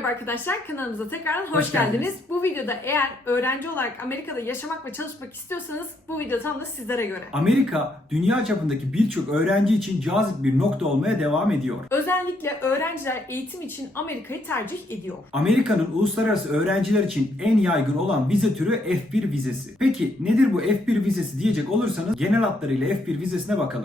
merhaba arkadaşlar. Kanalımıza tekrardan hoş, Hoş geldiniz. geldiniz. Bu videoda eğer öğrenci olarak Amerika'da yaşamak ve çalışmak istiyorsanız bu video tam da sizlere göre. Amerika dünya çapındaki birçok öğrenci için cazip bir nokta olmaya devam ediyor. Özellikle öğrenciler eğitim için Amerika'yı tercih ediyor. Amerika'nın uluslararası öğrenciler için en yaygın olan vize türü F1 vizesi. Peki nedir bu F1 vizesi diyecek olursanız genel hatlarıyla F1 vizesine bakalım.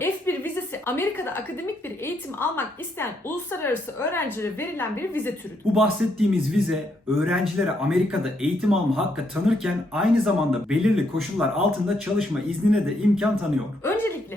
F1 vizesi Amerika'da akademik bir eğitim almak isteyen uluslararası öğrencilere verilen bir vize türüdür. Bu bahsettiğimiz vize öğrencilere Amerika'da eğitim alma hakkı tanırken aynı zamanda belirli koşullar altında çalışma iznine de imkan tanıyor. Öncelikle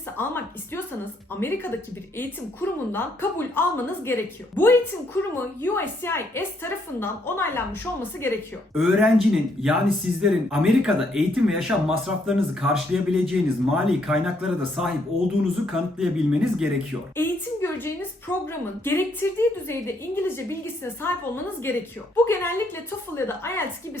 F1 vizesi almak istiyorsanız Amerika'daki bir eğitim kurumundan kabul almanız gerekiyor. Bu eğitim kurumu USCIS tarafından onaylanmış olması gerekiyor. Öğrencinin yani sizlerin Amerika'da eğitim ve yaşam masraflarınızı karşılayabileceğiniz mali kaynaklara da sahip olduğunuzu kanıtlayabilmeniz gerekiyor. Eğitim göreceğiniz programın gerektirdiği düzeyde İngilizce bilgisine sahip olmanız gerekiyor. Bu genellikle TOEFL ya da IELTS gibi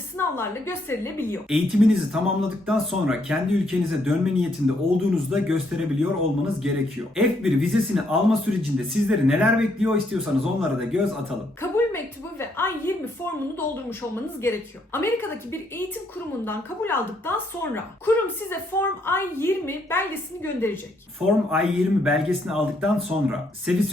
sınavlarla gösterilebiliyor. Eğitiminizi tamamladıktan sonra kendi ülkenize dönme niyetinde olduğunuzu da gösterebiliyor olmanız gerekiyor. F1 vizesini alma sürecinde sizleri neler bekliyor istiyorsanız onlara da göz atalım. Kabul mektubu ve I-20 formunu doldurmuş olmanız gerekiyor. Amerika'daki bir eğitim kurumundan kabul aldıktan sonra kurum size Form I-20 belgesini gönderecek. Form I-20 belgesini aldıktan sonra servis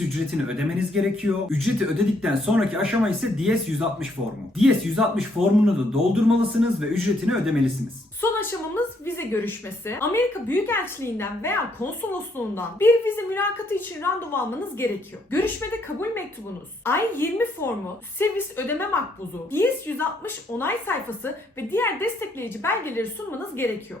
ücretini ödemeniz gerekiyor. Ücreti ödedikten sonraki aşama ise DS-160 formu. DS-160 formunu da doldurmalısınız ve ücretini ödemelisiniz. Son aşamamız vize görüşmesi. Amerika Büyükelçiliğinden veya konsolosluğundan bir vize mülakatı için randevu almanız gerekiyor. Görüşmede kabul mektubunuz, I-20 formu, servis ödeme makbuzu, DS-160 onay sayfası ve diğer destekleyici belgeleri sunmanız gerekiyor.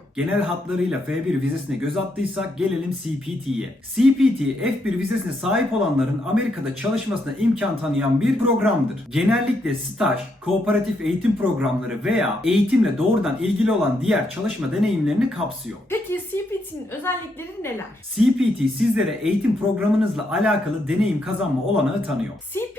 Genel hatlarıyla F1 vizesine göz attıysak gelelim CPT'ye. CPT F1 vizesine sahip olanların Amerika'da çalışmasına imkan tanıyan bir programdır. Genellikle staj, kooperatif eğitim programları veya eğitimle doğrudan ilgili olan diğer çalışma deneyimlerini kapsıyor. Peki CPT'nin özellikleri neler? CPT sizlere eğitim programınızla alakalı deneyim kazanma olanağı tanıyor. CPT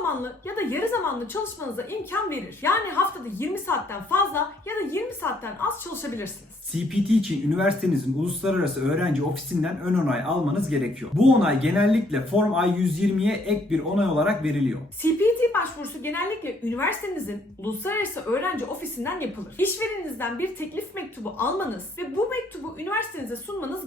zamanlı ya da yarı zamanlı çalışmanıza imkan verir. Yani haftada 20 saatten fazla ya da 20 saatten az çalışabilirsiniz. CPT için üniversitenizin uluslararası öğrenci ofisinden ön onay almanız gerekiyor. Bu onay genellikle Form I-120'ye ek bir onay olarak veriliyor. CPT başvurusu genellikle üniversitenizin uluslararası öğrenci ofisinden yapılır. İşvereninizden bir teklif mektubu almanız ve bu mektubu üniversitenize sunmanız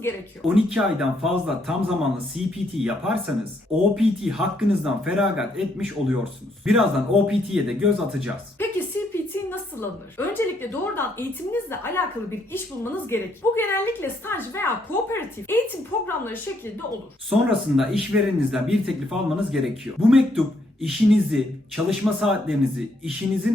gerekiyor. 12 aydan fazla tam zamanlı CPT yaparsanız OPT hakkınızdan feragat etmiş oluyorsunuz. Birazdan OPT'ye de göz atacağız. Peki CPT nasıl alınır? Öncelikle doğrudan eğitiminizle alakalı bir iş bulmanız gerekir. Bu genellikle staj veya kooperatif eğitim programları şeklinde olur. Sonrasında işvereninizden bir teklif almanız gerekiyor. Bu mektup işinizi, çalışma saatlerinizi, işinizin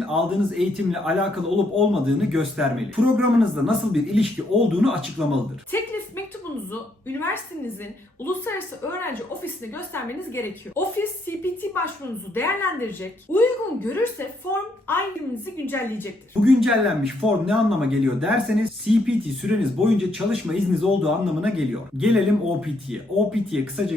aldığınız eğitimle alakalı olup olmadığını göstermeli. Programınızda nasıl bir ilişki olduğunu açıklamalıdır. Teklif mektubunuzu üniversitenizin uluslararası öğrenci ofisine göstermeniz gerekiyor. Ofis CPT başvurunuzu değerlendirecek. Uygun görürse form I-20'nizi güncelleyecektir. Bu güncellenmiş form ne anlama geliyor derseniz CPT süreniz boyunca çalışma izniniz olduğu anlamına geliyor. Gelelim OPT'ye. OPT'ye kısaca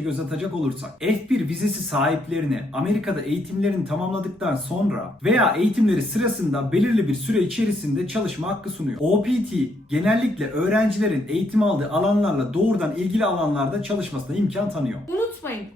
göz atacak olursak F1 vizesi sahiplerine Amerika'da eğitimlerini tamamladıktan sonra veya eğitimleri sırasında belirli bir süre içerisinde çalışma hakkı sunuyor. OPT genellikle öğrencilerin eğitim aldığı alanlarla doğrudan ilgili alanlarda çalışmasına imkan tanıyor. Unutmayın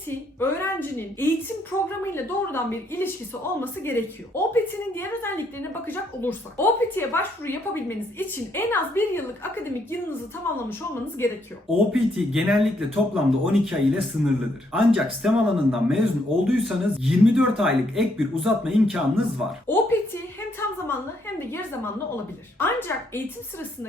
OPT öğrencinin eğitim programıyla doğrudan bir ilişkisi olması gerekiyor. OPT'nin diğer özelliklerine bakacak olursak OPT'ye başvuru yapabilmeniz için en az bir yıllık akademik yılınızı tamamlamış olmanız gerekiyor. OPT genellikle toplamda 12 ay ile sınırlıdır. Ancak STEM alanından mezun olduysanız 24 aylık ek bir uzatma imkanınız var. OPT hem tam zamanlı hem de yarı zamanlı olabilir. Ancak eğitim sırasında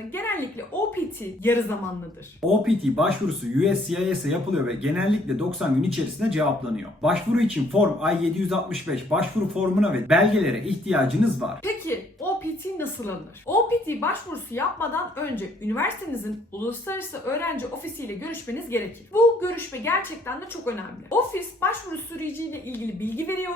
genellikle OPT yarı zamanlıdır. OPT başvurusu USCIS'e yapılıyor ve genellikle 90 gün içerisinde cevaplanıyor. Başvuru için Form I-765 başvuru formuna ve belgelere ihtiyacınız var. Peki OPT nasıl alınır? OPT başvurusu yapmadan önce üniversitenizin uluslararası öğrenci ofisiyle görüşmeniz gerekir. Bu görüşme gerçekten de çok önemli. Ofis başvuru süreciyle ilgili bilgi veriyor,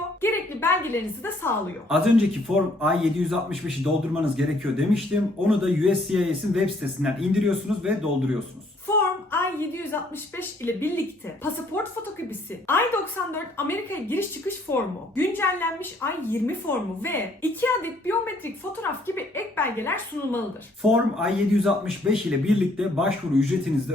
gerekli belgelerinizi de sağlıyor. Az önceki Form I-765'i doldurmanız gerekiyor demiştim. Onu da USCIS'in web sitesinden indiriyorsunuz ve dolduruyorsunuz. Form I-765 ile birlikte pasaport fotokopisi, I-94 Amerika'ya giriş çıkış formu, güncellenmiş I-20 formu ve 2 adet biyometrik fotoğraf gibi ek belgeler sunulmalıdır. Form I-765 ile birlikte başvuru ücretinizi de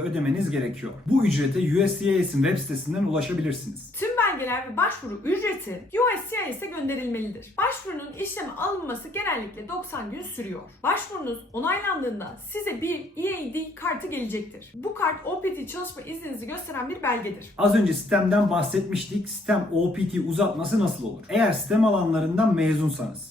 ödemeniz gerekiyor. Bu ücrete USCIS'in web sitesinden ulaşabilirsiniz. Tüm belgeler ve başvuru ücreti USCIS'e gönderilmelidir. Başvurunun işleme alınması genellikle 90 gün sürüyor. Başvurunuz onaylandığında size bir EAD kartı gelecektir. Bu kart OPT çalışma izninizi gösteren bir belgedir. Az önce sistemden bahsetmiştik. Sistem OPT uzatması nasıl olur? Eğer sistem alanlarından mezunsanız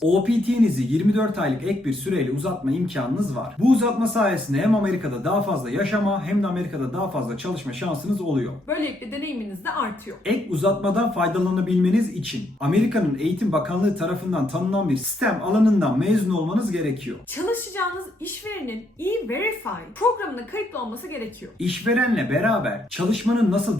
OPT'nizi 24 aylık ek bir süreyle uzatma imkanınız var. Bu uzatma sayesinde hem Amerika'da daha fazla yaşama hem de Amerika'da daha fazla çalışma şansınız oluyor. Böylelikle deneyiminiz de artıyor. Ek uzatmadan faydalanabilmeniz için Amerika'nın Eğitim Bakanlığı tarafından tanınan bir sistem alanından mezun olmanız gerekiyor. Çalışacağınız işverenin E-Verify programına kayıtlı olması gerekiyor. İşverenle beraber çalışmanın nasıl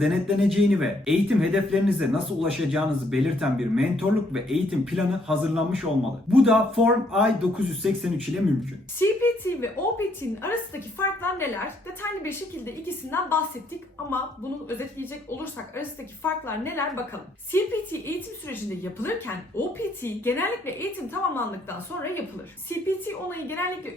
denetleneceğini ve eğitim hedeflerinize nasıl ulaşacağınızı belirten bir mentorluk ve eğitim planı hazırlanmış olmalı. Bu da Form I-983 ile mümkün. CPT ve OPT'nin arasındaki farklar neler? Detaylı bir şekilde ikisinden bahsettik ama bunu özetleyecek olursak arasındaki farklar neler bakalım. CPT eğitim sürecinde yapılırken OPT genellikle eğitim tamamlandıktan sonra yapılır. CPT onayı genellikle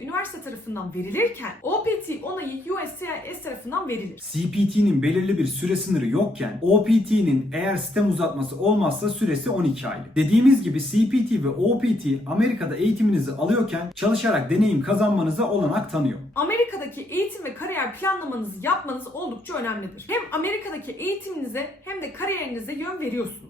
üniversite tarafından verilirken OPT onayı USCIS tarafından verilir. CPT'nin belirli bir süre sınırı yokken OPT'nin eğer sistem uzatması olmazsa süresi 12 aylık. Dediğimiz gibi CPT ve OPT Amerika'da eğitiminizi alıyorken çalışarak deneyim kazanmanıza olanak tanıyor. Amerika'daki eğitim ve kariyer planlamanızı yapmanız oldukça önemlidir. Hem Amerika'daki eğitiminize hem de kariyerinize yön veriyorsunuz.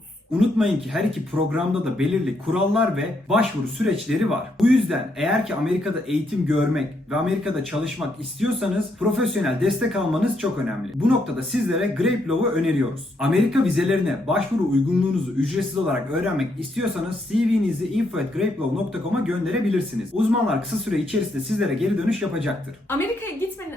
Unutmayın ki her iki programda da belirli kurallar ve başvuru süreçleri var. Bu yüzden eğer ki Amerika'da eğitim görmek ve Amerika'da çalışmak istiyorsanız profesyonel destek almanız çok önemli. Bu noktada sizlere Grape Law'u öneriyoruz. Amerika vizelerine başvuru uygunluğunuzu ücretsiz olarak öğrenmek istiyorsanız CV'nizi info.grapelaw.com'a gönderebilirsiniz. Uzmanlar kısa süre içerisinde sizlere geri dönüş yapacaktır. Amerika'ya gitmenin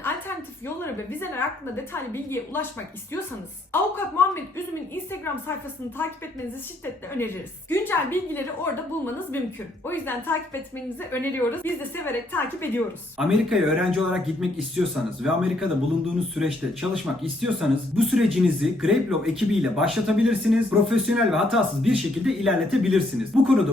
alternatif yolları ve vizeler hakkında detaylı bilgiye ulaşmak istiyorsanız Avukat Muhammed Üzüm'ün Instagram sayfasını takip etmenizi şiddetle öneririz. Güncel bilgileri orada bulmanız mümkün. O yüzden takip etmenizi öneriyoruz. Biz de severek takip ediyoruz. Amerika'ya öğrenci olarak gitmek istiyorsanız ve Amerika'da bulunduğunuz süreçte çalışmak istiyorsanız bu sürecinizi Grapelaw ekibiyle başlatabilirsiniz. Profesyonel ve hatasız bir şekilde ilerletebilirsiniz. Bu konuda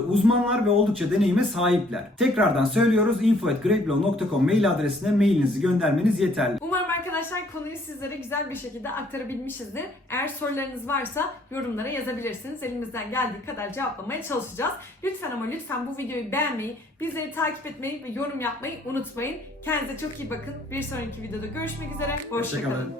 uzmanlar ve oldukça deneyime sahipler. Tekrardan söylüyoruz info.grapelaw.com mail adresine mailinizi göndermeniz yeterli. Umarım arkadaşlar konuyu sizlere güzel bir şekilde aktarabilmişizdir. Eğer sorularınız varsa yorumlara yazabilirsiniz sorularınız elimizden geldiği kadar cevaplamaya çalışacağız. Lütfen ama lütfen bu videoyu beğenmeyi, bizleri takip etmeyi ve yorum yapmayı unutmayın. Kendinize çok iyi bakın. Bir sonraki videoda görüşmek üzere. Hoşçakalın.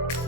Hoşçakalın.